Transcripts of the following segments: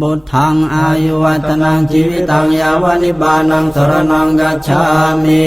บุตทังอายุวัตนังชีวิตังยาวนิบานังสรนังกัจฉามิ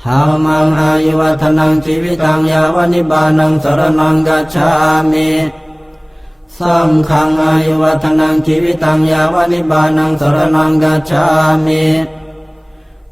ธรรมังอายุวัตนังชีวิตังยาวนิบานังสรนังกัจฉามิสังฆังอายุวัตนังชีวิตังยาวนิบานังสรนังกัจฉามิ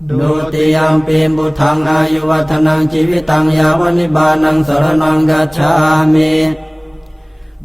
ดุติยามปีบุตทังอายุวัตนังชีวิตังยาวนิบานังสรนังกัจฉามิ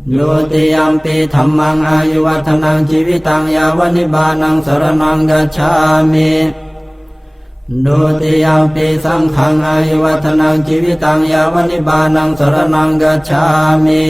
โยติยมปีธรรมังอายุวัฒนังชีวิตังยาวนิบานังสรนังกัจฉามิโยติยมปีสังฆังอายุวัฒนังชีวิตังยาวนิบานังสรนังกัจฉามิ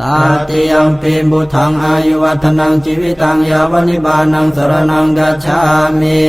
ตาติยมปีบุทังอายุวัฒนังชีวิตังยาวนิบานังสรนังกัจฉามิ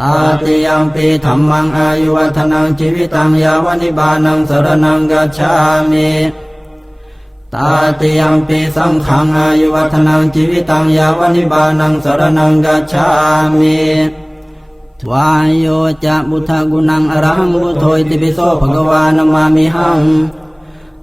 ตาติยมปีธรรมังอายุวัฒนังชีวิตังยาวนิบานังสรนังกัจฉามิ ตาติยมปีสังขังอายุวัฒนังชีวิตังยาวนิบานังสรนังกัจฉามิทวายโยจะบุทธกุนังอรังบุโทอิติปิโสภควานามามิหัง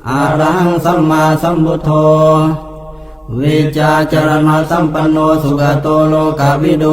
อรังสัมมาสัมพุทโธวิจาจรณสัมปันโนสุขโตโลกาวิโด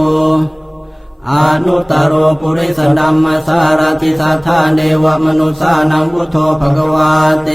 อนุตตโรปุริสดัมมาสารติสัทธาเดวมนุสานังพุทโธภควาเต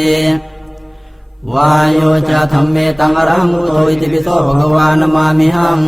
วายโยจะธรรมเมตังอรังมุโตอิติปิโสภะควานามามิหัง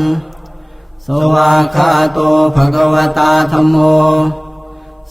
สวาคาโตภะคะวตาธรรมโม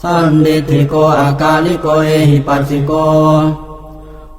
สันดิธิโกอากาลิโกเอหิปัสสิโก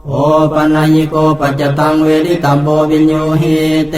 โอปัญญิโกปัจจตังเวริตัมโบวิญโยหิเต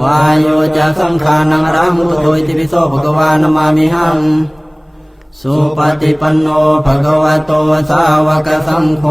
วายโยจะสังขานังอรังมุโตอิติปิโสภะควานามามิหัง สุปฏิปันโนภะควะโตสาวกสังโฆ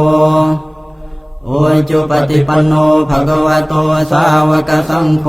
โอจุปฏิปันโนภะคะวะโตสาวกสังโฆ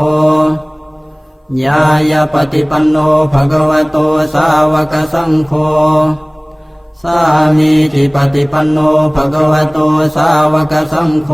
ญาญาปฏิปันโนภะคะวะโตสาวกสังโฆสามีจิปฏิปันโนภะคะวะโตสาวกสังโฆ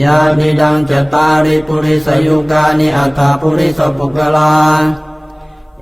ญาณิดังจตาริปุริสยุกานิอัฏฐปุริสปุกลา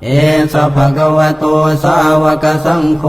เอสภะคะวะโตสาวกสังโฆ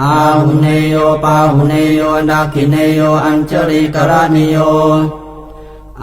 อาหุเนโยปาหุเนโยนาคิเนโยอัญชริกรานิโย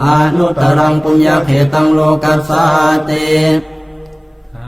อนุตรังปุญญาเขตังโลกัสสาเต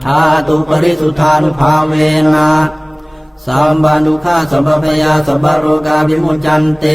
ธาตุปริสุทธานุภาเวนะสัมบานุขาสัมปพยาสัมบโรกาวิมุจจันเต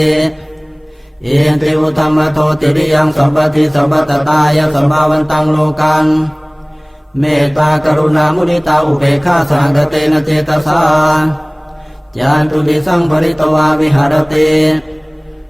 เอติอุธรรมโทติริยังสัมปติสัมปตตายสัมภาวันตังโลกัง เมตตากรุณามุนิตาอุเบกขาสังกเตนะเจตสา จานตุดิสังปริตวาวิหารเต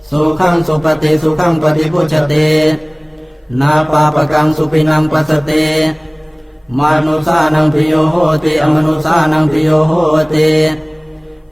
สุขังสุปฏิสุขังปฏิพุชเตนาปาปกังสุปินังปัสสเตมนุสานังพิโยโหติอมนุสานังพิโยโหติ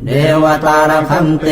เดวตารคันเต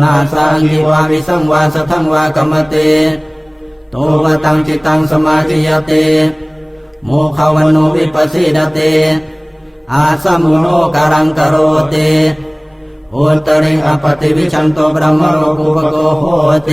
นาสังยิวาวิสังวาสทังวากรรมเตโตวตังจิตังสมาธิยเตโมขวันโนวิปัสสิดเต อาสัมุโนการังกโรเตอุตริงอปติวิชันโตบรมโรกุปโกโหเต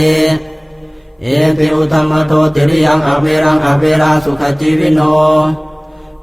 เอติอุธรรมโทติริยังอเวรังอเวราสุขจีวิโน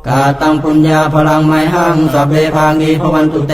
กาตังปุญญาพลังไมหังสัพเพพังกีพวันตุเต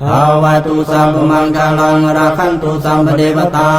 ภาวะตุสัมปมังกาลังราคันตุสัมปเดวตา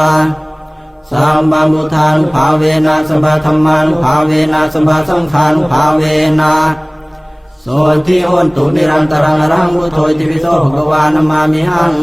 สัมบามุทานุภาเวนะสัมบาธรรมานุภาเวนะสัมบาสังฆานุภาเวนะ โสทิโอนตุนิรันตรังรังพุทโธอิติปิโสภควานามามิหัง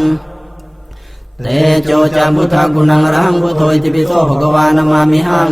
เตโจจามุทากุณังรังพุทโธอิติปิโสภควานามามิหัง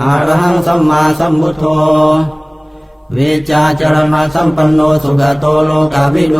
อารหังสัมมาสัมพุทโธเวจาจรณะสัมปันโนสุขโตโลกาวิโด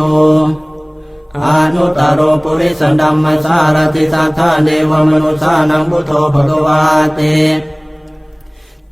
อานุตตโรปุริสันดัมมาสารติสัทธาเดวมนุสานังพุทโธภควาเต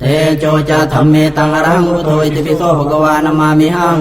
เตโจจะธรรมเมตังรังพุโธอิติปิโสภะควานามามิหัง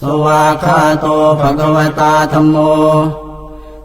สวาคาโตภะคะวตาธรรมโม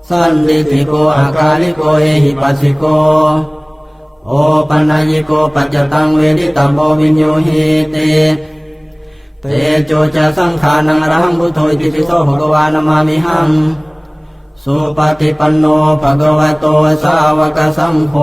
สันติติโกอากาลิโกเอหิปัสสิโก โอปัญญิโกปัจจตังเวทิตาโมวินโยหิตเตโจจะสังขานังรังพุโธอิติปิโสภะควานามามิหัง สุปฏิปันโนภะควะโตสาวกสังโฆ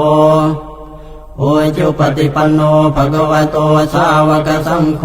โอจุปฏิปันโนภะคะวะโตสาวกสังโฆ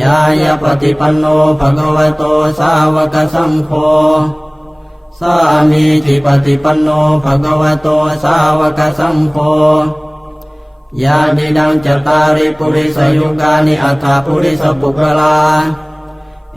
ยายาปฏิปันโนภะคะวะโตสาวกสังโฆสามีจิปฏิปันโนภะคะวะโตสาวกสังโฆยาดิดังจตาริปุริสยุกานิอัฏฐปุริสปุกลา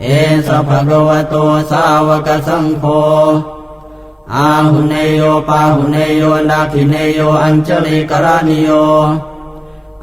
เอสภะคะวะโตสาวกสังโฆ อาหุเนโยปาหุเนโยนาคิเนโยอัญชลิกรานิโย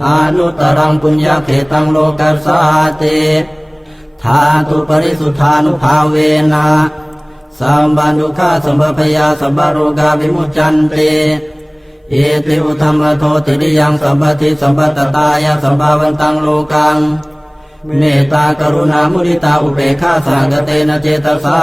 อานุตรังปุญญาเขตังโลกัสสาติธาตุปริสุทธานุภาเวนะสัมบันดุขาสัมปพยาสัมบโรกาวิมุจจันติเอติอุธรรมโทติริยังสัมปติสัมปตตายาสัมภาวันตังโลกัง เมตตากรุณามุริตาอุเบกขาสากเตนะเจตสา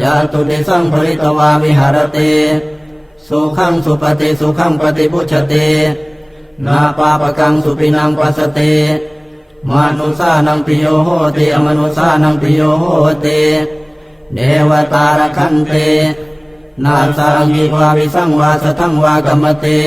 จาตุติสังภริตวาวิหารติสุขังสุปฏิสุขังปฏิพุชตินาปาปกังสุปินังปัสติมนุสานังปิโยโหติอมนุสานังปิโยโหติเดวตารคันตินาสังยิวาวิสังวาสทังวากรรมติ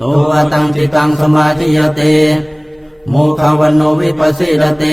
ตัวตังจิตังสมาธิยติโมขวันโนวิปัสสิรเต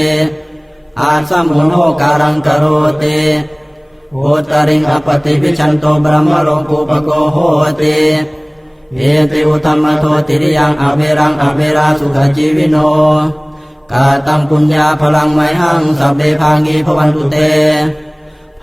อาสัมมุโนการังกโรเตโอตริงอปติวิชันโตบรมโลกุปโกโหเตเอติอุธรรมโทติริยังอเวรังอเวราสุขจีวิโนกาตังปุญญาพลังไมหังสัพเพพังกีพวันตุเต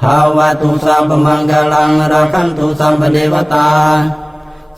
ภาวะตุสัพพมังกลังราคันตุสัมปเดวตา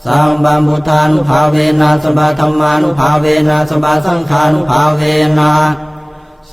สัมบัมพุทธานุภาเวนะสบาธรรมานุภาเวนะสบาสังฆานุภาเวนะ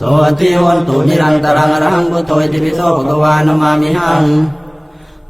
สติวันตุนิรันตรังรังพุทโธอิติปิโสภควานามามิหัง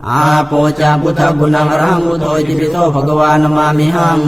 อาโปจาพุทธบุญังรังพุทโธอิติปิโสภควานามามิหัง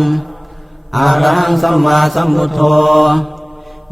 อรังสัมมาสัมพุทโธ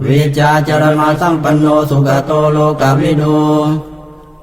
วิจาจารณาสัมปันโนสุขโตโลกวิดู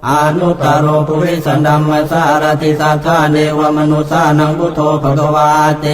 อนุตตโรปุริสันดัมมัสารติสัทธาเนวมนุสานังพุทโธภควาเต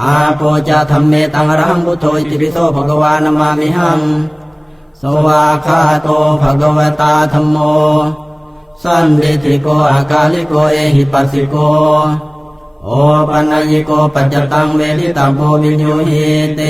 อาโปจาธรรมเมตังรังพุทโธอิติปิโสภควานามามิหัง สวาคาโตภะคะวตาธรรมโม สันติติโกอากาลิโกเอหิปัสสิโก โอปัญญิโกปัจจตังเวทิตาโพวิญโยหิเต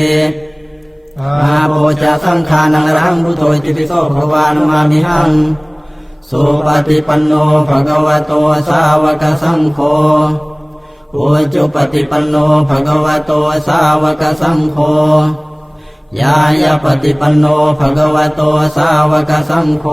อาโปจาสังขานังรังพุทโธอิติปิโสภะคะวานามามิหังสุปฏิปันโนภะคะวะโตสาวกสังโฆโอจุปฏิปันโนภะคะวะโตสาวกสังโฆ ยายาปฏิปันโนภะคะวะโตสาวกสังโฆ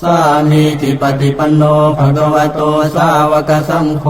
สามีจิปฏิปันโนภะคะวะโตสาวกสังโฆ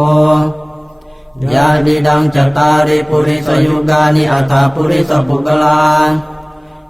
ยาดิดังจตาริปุริสยุกานิอัฏฐปุริสปุกลา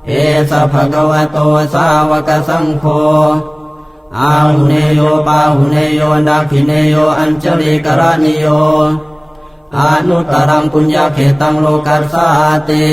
เอสะภะคะวะโตสาวกสังโฆอาหุเนโยปาหุเนโยนาคิเนโยอัญชลิกรานิโยอนุตรังปุญญาเขตังโลกัสสาติ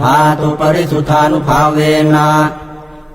ธาตุปริสุทธานุภาเวนะ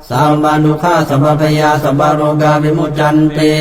สัมบันดุขาสัมปพยาสัมบโรกาวิมุจจันติ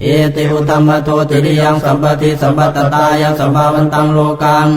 เอติอุธรรมโทติริยังสัมปติสัมปตตายาสัมภาวันตังโลกัง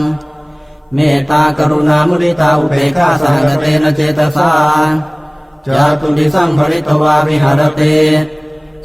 เมตตากรุณามุริตาอุเบกขาสหกเตนะเจตสาจาตุติสังภริตวาวิหารเต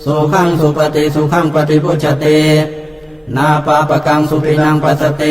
สุขังสุปฏิสุขังปฏิพุชเตนาปาปกังสุปินังปัสเต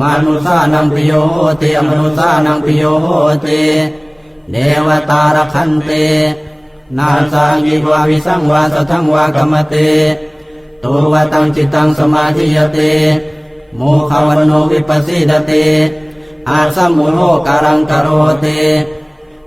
มานุสานังปิโยติอมนุสานังปิโยติเดวตารคันเตนาสังยิวาวิสังวาสทังวากรรมเตตัวตังจิตังสมาธิยเตโมขวันโนวิปัสสิดเตอาสัมมุโลการังกโรเต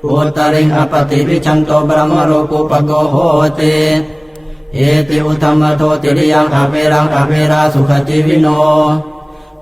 อุตริงอปติวิชันโตบรมโลกุปโกโหเตเอติอุธรรมโทติริยังอเวรังอเวราสุขจีวิโน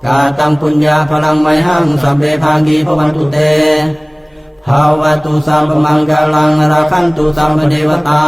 กาตังปุญญาพลังไมหังสัพเพพังกีพวันตุเตภาวะตุสัมปมังกาลังราคันตุสัมปเดวตา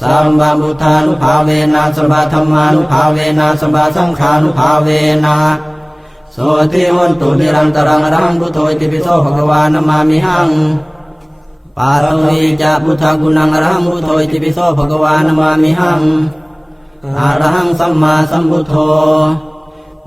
สัมบามุทานุภาเวนะสัมบาธรรมานุภาเวนะสัมบาสังฆานุภาเวนะโสติวันตุนิรันตรังรหังพุทโธติปิโสภะควานามามิหังปาโรหิจะพุทธกุณังรหังพุทโธติปิโสภคะวานามามิหังอรหังสัมมาสัมพุทโธ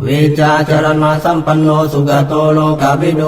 วิจาจรณะสัมปันโนสุกโตโลกาภิโด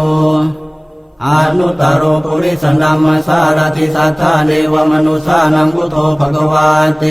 อนุตตโรปุริสนัมมสารติสัทธาเดวมนุสานังพุโธภะคะวาเต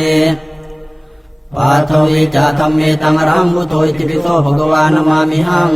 ปัทวิจาธรรมเมตังรังพุโธอิติปิโสภะคะวานามามิหัง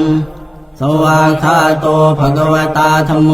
สวากขาโตภะคะวตาธรรมโม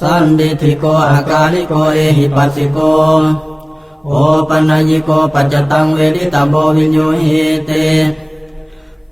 สันดิธิโกอากาลิโกเอหิปัสสิโก โอปัญญิโกปัจจตังเวริตาโบวิญโยหิเต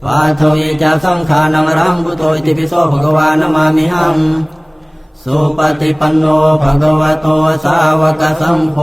ปาทยิจาสังขานังรังพุโธอิติปิโสภะคะวานามามิหัง สุปฏิปันโนภะควะโตสาวกสังโฆ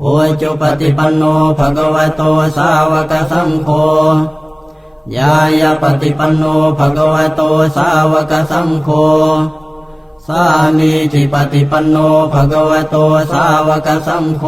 โอจุปฏิปันโนภะควะโตสาวกสังโฆยายาปฏิปันโนภะควะโตสาวกสังโฆสามีจิปฏิปันโนภะคะวะโตสาวกสังโฆ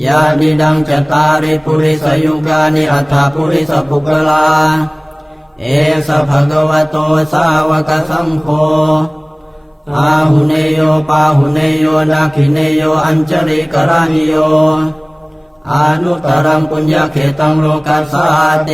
ยาดิดังจตาริปุริสยุกานิอัฏฐปุริสปุกลา เอสภะคะวโตสาวกสังโฆอาหุเนโยปาหุเนโยนาคิเนโยอัญจริกรานิโยอนุตรังปุญญาเขตังโลกัสสาเต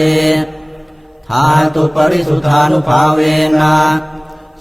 ทาตุปริสุทธานุภาเวนะ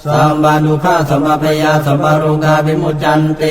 สัมบานุขาสัมปพยาสัมปารุกาวิมุจจันเต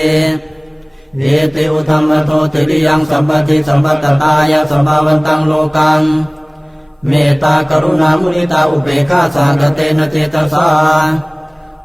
เอติอุธรรมโทติริยังสัมปติสัมปตตายาสัมภาวันตังโลกัง เมตตากรุณามุนิตาอุเบกขาสากเตนะเจตสา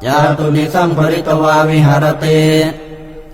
จาตุนิสังปริตวาวิหารเต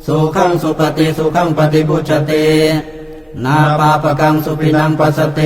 สุขังสุปฏิสุขังปฏิบุชเตนาปาปกังสุปินังปัสสเต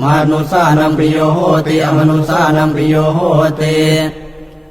มนุสานังปิโยโหติอมนุสานังปิโยโหติ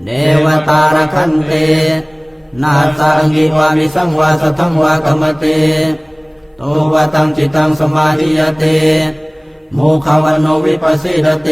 เดวตารคันเต นาสังกิวามิสังวาสทังวากรรมเตโตวตังจิตังสมาธิยเตโมขวันโนวิปัสสิรเต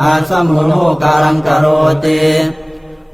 อาสัมมุโนการังกโรเต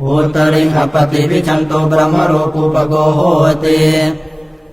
อุตริงอปติวิชันโตบรมโรกุปโกโหเต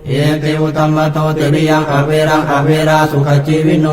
เอเกอุตัมมโตติริยังอเวรังอเวราสุขจีวิโน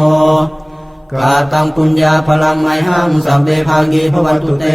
กาตังปุญญาพลังไมหังสัมเดภากีภวันตุเต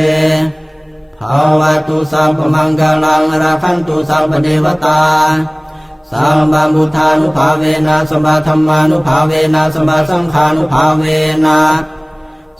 ภาวะตุสัมปมังกาลังราคันตุสัมปเดวตาสัมบามุทานุภาเวนะสัมบาธรรมานุภาเวนะสัมบาสังฆานุภาเวนะ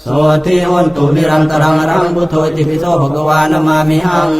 โสทิโอนตุนิรันตรังรังพุทโธติปิโสภควานามามิหัง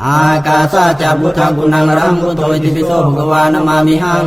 อากาสาจัพุทธกุณังรังพุทโธติปิโสภควานามามิหัง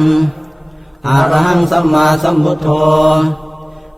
อะระหังสัมมาสัมพุทโธ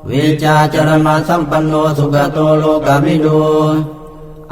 เวจารณะสัมปันโนสุขโตโลกาภิโด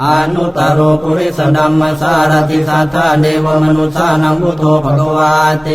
อนุตตโรปุริสดัมมสารติสัทธาเดวมนุสานังพุทโธภควาเต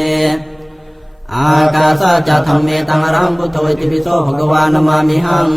อากาสาจะธรรมเมตังรังพุทโธอิติปิโสภควานามามิหัง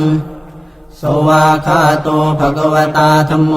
สวาคาโตภควตาธรรมโม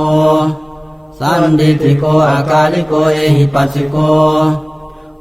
สันดิติโกอากาลิโกเอหิปัสสิโก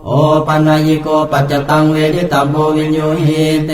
โอปัญญิโกปัจจตังเวทิตาโบวิญโยหิเต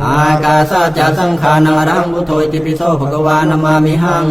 อากาสาจะสังขานังอรังพุทโธติปิโสภควานามามิหัง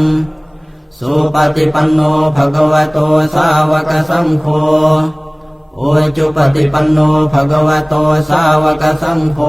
สุปฏิปันโนภควโตสาวกสังโฆโอจุปฏิปันโนภควโตสาวกสังโฆ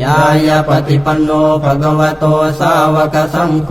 ยายาปฏิปันโนภควโตสาวกสังโฆ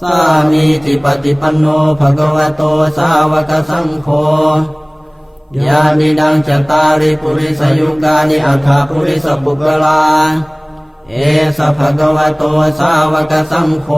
สามีจิปฏิปันโนภควโตสาวกสังโฆ ยานิดังจตาริปุริสยุกานิอัฏฐปุริสปุกลา เอสภะควโตสาวกสังโฆ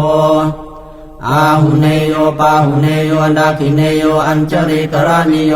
อาหุเนโยปาหุเนโยนาคิเนโยอัญจริกรานิโย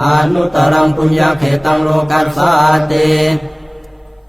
อนุตรังปุญญาเขตังโลกัสสาเต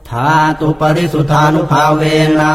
ทาตุปริสุทธานุภาเวนะ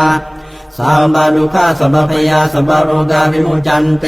สัมบาลุขาสัมปพยาสัมปโรกาวิมุจันเต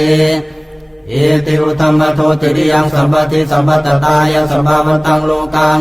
อติอุธรรมโทติริยังสัมปติสัมปตตายาสัมภาวันตังโลกัง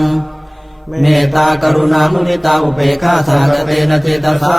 เมตตากรุณามุนิตาอุเบกขาสากเตนะเจตสา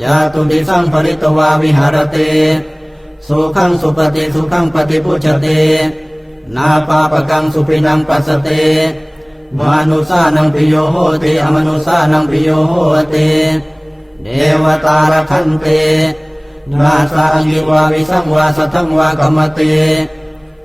จาตุดิสังปริตวาวิหารเตสุขังสุปฏิสุขังปฏิพุชเตนาปาปกังสุปินังปัสสเตมนุสานังปิโยโหติอมนุสานังปิโยโหติเดวตารคันเต นาสางิวาวิสังวาสัทังวากรรมเต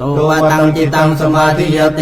ตัวตังจิตังสมาธิยเต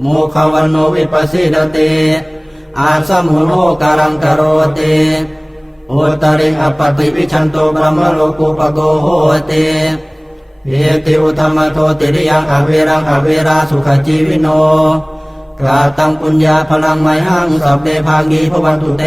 โมขวันโนวิปัสสิดเตอาสัมมุโนการังกโรเตโอตริงอปติวิชันโตบรมโลกุปโกโหเตเอติอุธรรมโทติริยังอเวรังอเวราสุขจีวิโนกาตังปุญญาพลังไมหังสัพเพภากีพวันตุเต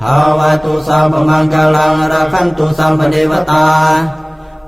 ภาวะตุสัมปมังกาลังราคันตุสัมปเดวตา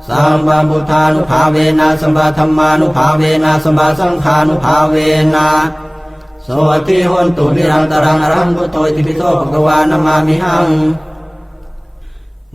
สัมมบุทธานุภาเวนะสัมมาธรรมานุภาเวนะสัมมาสังฆานุภาเวนะโสติหนตุนิรันตรังอรังพุทโธติปิโสภควานามามิหัง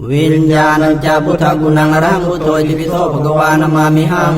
วิญญาณัญจาพุทธกุณังอรังพุทโธติปิโสภควานามามิหัง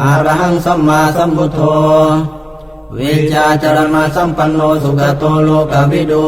อารังสัมมาสัมพุทโธเวจาจารณะสัมปันโนสุขโตโลกวิดู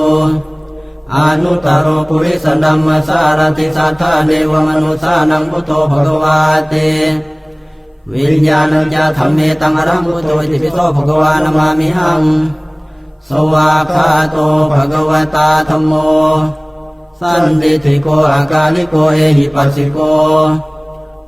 อนุตตรปุริสดัมมสารติสัทธาเดวมนุสานังพุทโธภะควาเตวิญญาณัญญาธรรมเมตังอรังพุทโธอิติปิโสภะควานามามิหัง สวากขาโตภะควตาธัมโม สันติทิโกอากาลิโกเอหิปัสสิโก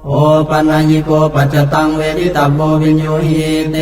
โอปัญญิโกปัจจตังเวทิตัมโมวิญโยหิเต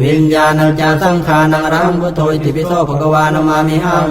วิญญาณจาสังขานังรังพุทโธติปิโสภะคะวานามามิหัง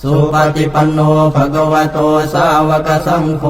สุปฏิปันโนภะควะโตสาวกสังโฆ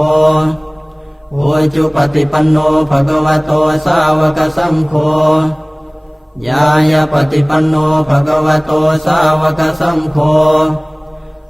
โอจุปฏิปันโนภะควะโตสาวกสังโฆยายาปฏิปันโนภะควะโตสาวกสังโฆ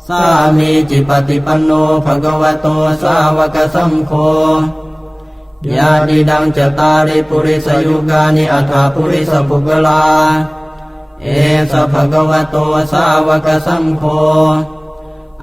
สามีจิปฏิปันโนภคะวะโตสาวกสังโฆ ญาติดังจตาริปุริสยุกานิอัฏฐปุริสปุกลา เอสภะคะวโตสาวกสังโฆ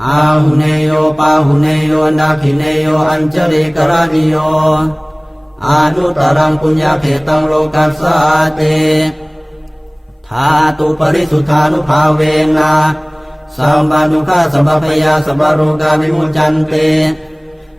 อาหุเนโยปาหุเนโยนาคิเนโยอัญจริกรานิโยอานุตรังปุญญาเขตังโลกัสสาเตธาตุปริสุทธานุภาเวนะสัมบานุขาสัมปพยาสัมบาโรกาวิมุจันเต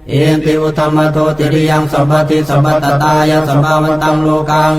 เอติอุธรรมโทติริยังสัมปติสัมปตตายสัมาวันตังโลกัง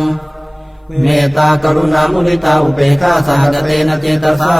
เมตตากรุณามุนิตาอุเบกขาสหกเตนะเจตสา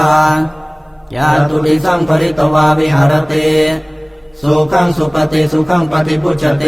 ยาตุลิสังปริตวาวิหารเตสุขังสุปฏิสุขังปฏิพุจเต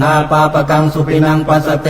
นาปาปกังสุปินังปัสเต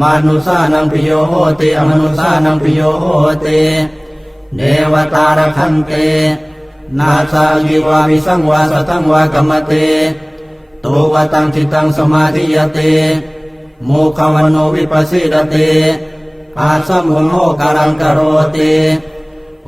มานุสานังปิโยโหติอมนุสานังปิโยโหติเดวตารคันเต นาสาวิวาวิสังวาสตังวากรรมเตตุวตังทิตังสมาธิยเตโมขวันโนวิปัสสิดเตอาสัมมุโหการังกโรติ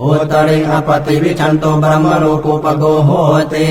อุตริงอปติวิชันโตบรมโรกุปโกโหติ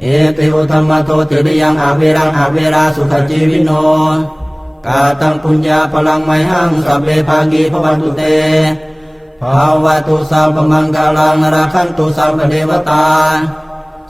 เอติอุธรรมโตติริยังอาเวรังอาเวราสุขจีวิโนกาตังปุญญาพลังไมหังสัพเพภากีพวันตุเต ภาวะตุสัพพมังกาลังราคันตุสัพพเทวตา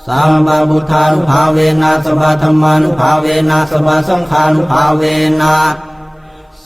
สัมมาบุทธานุภาเวนะสัมมาธรรมานุภาเวนะสัมมาสังฆานุภาเวนะ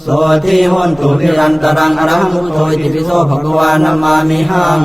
โสทิหนตุนิรันตรังอรหังมุโธอิติปิโสภะคะวานามามิหัง